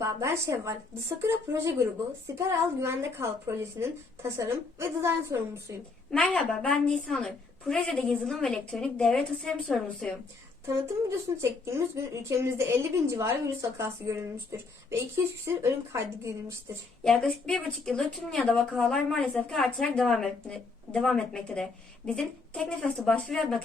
Merhaba ben Şevval. The Sakura Proje Grubu Siper Al Güvende Kal projesinin tasarım ve dizayn sorumlusuyum. Merhaba ben Nisanur. Projede yazılım ve elektronik devre tasarım sorumlusuyum. Tanıtım videosunu çektiğimiz gün ülkemizde 50 bin civarı virüs vakası görülmüştür ve 200 kişinin ölüm kaydı girilmiştir. Yaklaşık bir buçuk yıldır tüm dünyada vakalar maalesef ki artarak devam, etme, devam etmektedir. Bizim Teknofest'e başvuru yapmak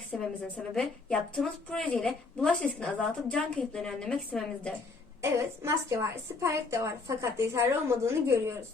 istememizin sebebi yaptığımız projeyle bulaş riskini azaltıp can kayıplarını önlemek istememizdir. Evet maske var, siperlik de var fakat yeterli olmadığını görüyoruz.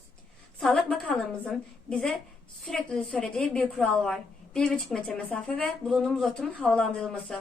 Sağlık Bakanlığımızın bize sürekli söylediği bir kural var. Bir buçuk metre mesafe ve bulunduğumuz ortamın havalandırılması.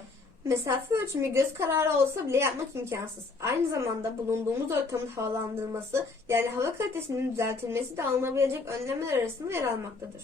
Mesafe ölçümü göz kararı olsa bile yapmak imkansız. Aynı zamanda bulunduğumuz ortamın havalandırılması yani hava kalitesinin düzeltilmesi de alınabilecek önlemler arasında yer almaktadır.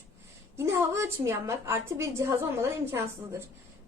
Yine hava ölçümü yapmak artı bir cihaz olmadan imkansızdır.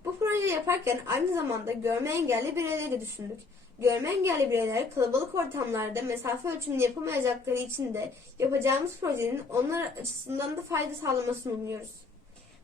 Bu projeyi yaparken aynı zamanda görme engelli bireyleri düşündük. Görme engelli bireyler kalabalık ortamlarda mesafe ölçümünü yapamayacakları için de yapacağımız projenin onlar açısından da fayda sağlamasını umuyoruz.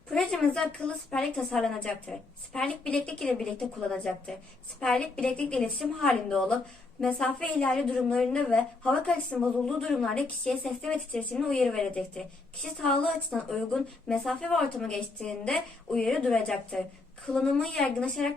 Projemizde akıllı siperlik tasarlanacaktır. Siperlik bileklik ile birlikte kullanacaktır. Siperlik bileklikle iletişim halinde olup mesafe ihlali durumlarında ve hava kalitesinin bozulduğu durumlarda kişiye sesli ve titreşimli uyarı verecektir. Kişi sağlığı açısından uygun mesafe ve ortama geçtiğinde uyarı duracaktır. Kullanımı yaygınlaşarak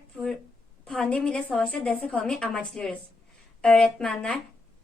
pandemiyle savaşta destek olmayı amaçlıyoruz. Öğretmenler,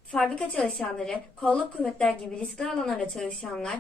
fabrika çalışanları, kolluk kuvvetler gibi riskli alanlarda çalışanlar,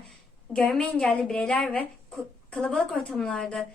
görme engelli bireyler ve kalabalık ortamlarda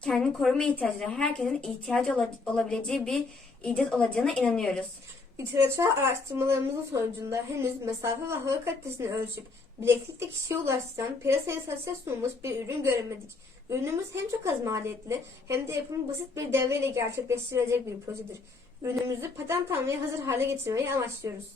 kendini koruma ihtiyacı herkesin ihtiyacı ola- olabileceği bir icat olacağına inanıyoruz. Literatür araştırmalarımızın sonucunda henüz mesafe ve hava kalitesini ölçüp bileklikle kişiye ulaştıran piyasaya satışa sunulmuş bir ürün göremedik. Ürünümüz hem çok az maliyetli hem de yapımı basit bir devreyle gerçekleştirilecek bir projedir. Ürünümüzü patent almaya hazır hale getirmeyi amaçlıyoruz.